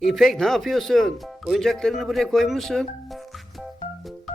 İpek ne yapıyorsun? Oyuncaklarını buraya koymuşsun.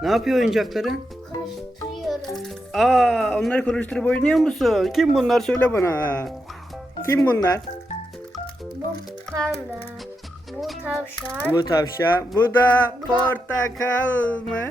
Ne yapıyor oyuncakların? Konuşturuyorum. Aa, onları konuşturup oynuyor musun? Kim bunlar söyle bana. Kim bunlar? Bu panda. Bu tavşan. Bu tavşan, bu da portakal mı?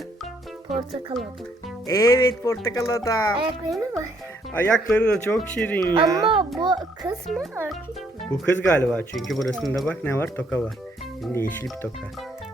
Portakal adı. Evet portakal adam. Ayaklarına bak. Ayakları da çok şirin ya. Ama bu kız mı erkek? Bu kız galiba çünkü burasında bak ne var toka var. Şimdi yeşil bir toka.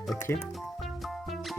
Bakayım.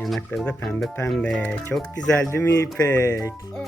Yanakları da pembe pembe. Çok güzel değil mi İpek? Evet.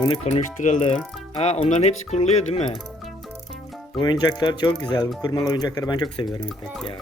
Onu konuşturalım. Aa onların hepsi kuruluyor değil mi? Bu oyuncaklar çok güzel. Bu kurmalı oyuncakları ben çok seviyorum İpek ya.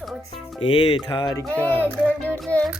Çok. Evet harika. Ee, döndürdü.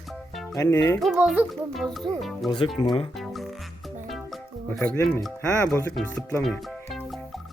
Hani? Bu bozuk bu bozuk. Bozuk mu? Ben, bu Bakabilir miyim? Ha bozuk mu? Zıplamıyor.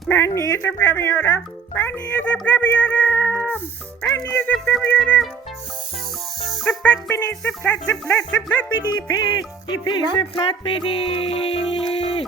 Ben niye zıplamıyorum? Ben niye zıplamıyorum? Ben niye zıplamıyorum? Zıplat beni zıplat zıplat zıplat beni İpek. İpek Bak. zıplat beni.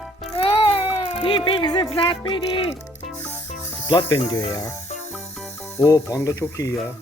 İpek zıplat beni. Zıplat beni diyor ya. Oo panda çok iyi ya.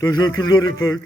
Teşekkürler İpek.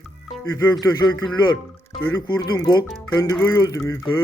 İpek teşekkürler. Beni kurdun bak kendime yazdım İpek.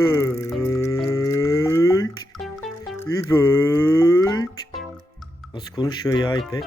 İpek. Nasıl konuşuyor ya İpek?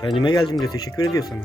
Kendime geldim de teşekkür ediyor sana.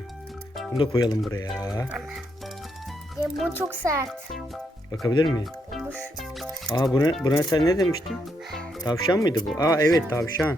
Bunu da koyalım buraya. Ya bu çok sert. Bakabilir miyim? Bu Aa buna, buna sen ne demiştin? Tavşan mıydı bu? Aa evet tavşan.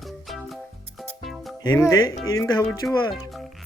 Hem de elinde havucu var.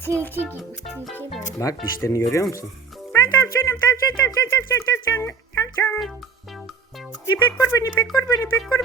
tilki gibi tilki mi? Bak dişlerini görüyor musun? Ben tavşanım tavşan tavşan tavşan tavşan tavşan. İpek kur beni ipek kur beni ipek kur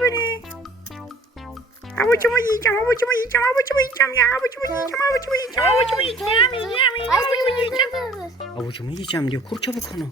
beni. Havucumu yiyeceğim havucumu yiyeceğim havucumu yiyeceğim ya havucumu yiyeceğim havucumu yiyeceğim havucumu yiyeceğim yiyeceğim yiyeceğim dur yiyeceğim. Havucumu yiyeceğim diyor kur çabuk onu.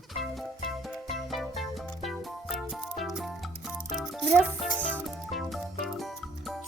Biraz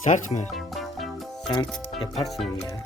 Sert mi? Sen yaparsın onu ya.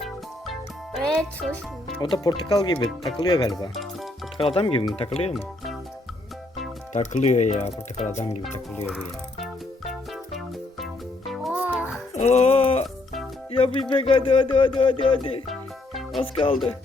evet çalışmıyor. O da portakal gibi takılıyor galiba. Portakal adam gibi mi takılıyor mu? Takılıyor ya portakal adam gibi takılıyor bu ya. Aa, ya Bibek hadi hadi hadi hadi hadi. Az kaldı.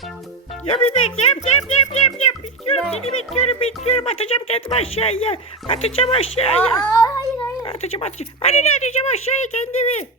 Ya Bibek yap yap yap yap yap. Bekliyorum seni bekliyorum bekliyorum. Atacağım kendimi aşağıya. Atacağım Aa, aşağıya. hayır hayır. Atacağım atacağım. Hani ne atacağım aşağıya kendimi.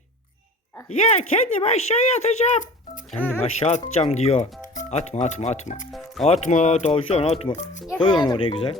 Ya kendimi aşağıya atacağım. Kendimi aşağı atacağım diyor. Atma atma atma. Atma tavşan atma. Koy onu oraya güzel.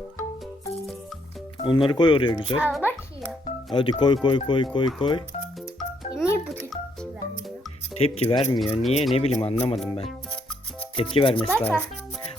Onları koy oraya güzel. Al bak yiyor. Hadi koy koy koy koy koy. Tepki vermiyor. Niye? Ne bileyim anlamadım ben. Tepki vermesi Bak, lazım.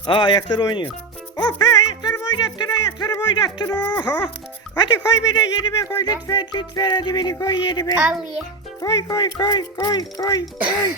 Aa ayakları oynuyor. Oh be ayaklarımı oynattın ayaklarımı oynattın. Oha. Hadi koy beni yerime koy lütfen lütfen hadi beni koy yerime. Al ye. Koy koy koy koy koy koy.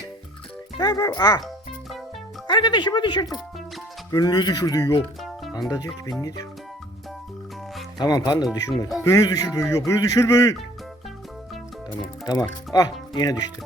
tamam. Ah. Arkadaşımı düşürdüm. Beni niye düşürdün ya? Panda diyor ki beni niye düşürdün? Tamam panda düşürme. Beni düşürmeyin ya beni düşürmeyin. Tamam tamam. Ah yine düştü.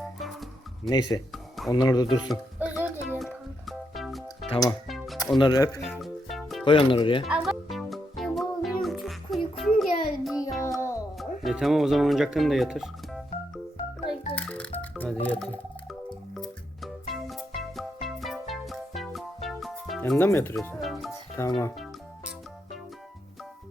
Neyse. Onlar orada dursun. Özür dilerim. Tamam. Onları öp. Koy onları oraya. Ama ya bu benim çok uykum geldi ya. E tamam o zaman oyuncaklarını da yatır. Hadi. Hadi yatın. Yanında mı yatırıyorsun? Evet. Tamam.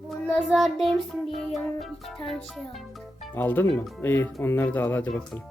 Bu nazar değmesin diye yanına iki tane şey aldım. Aldın mı? İyi onları da al hadi bakalım.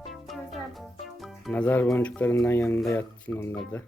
Nazar boncuklarından yanında yatsın onlar da.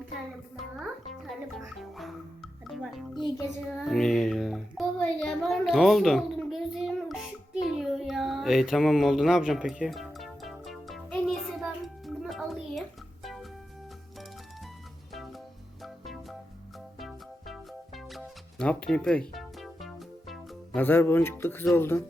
Bir tane buna, bir tane buna. Hadi bak. İyi geceler. İyi ya. Baba ya ben Ne oldu? oldum. Gözlerim ışık geliyor ya. İyi tamam oldu ne yapacağım peki? En iyisi ben bunu alayım. Ne yaptın İpek? Nazar boncuklu kız oldun.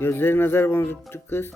Gözleri nazar boncuklu kız.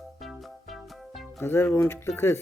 Nazar boncuklu kız.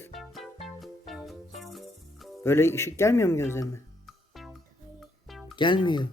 Böyle ışık gelmiyor mu gözlerine? Gelmiyor. Mi?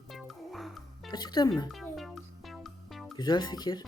Evet. Güzel fikir.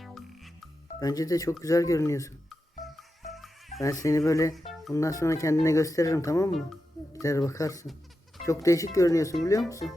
Bence de çok güzel görünüyorsun. Ben seni böyle bundan sonra kendine gösteririm tamam mı? Gider bakarsın. Çok değişik görünüyorsun biliyor musun?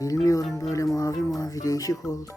Bilmiyorum böyle mavi mavi değişik oldu.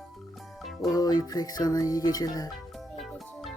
O İpek sana iyi geceler.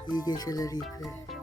İyi geceler. İyi.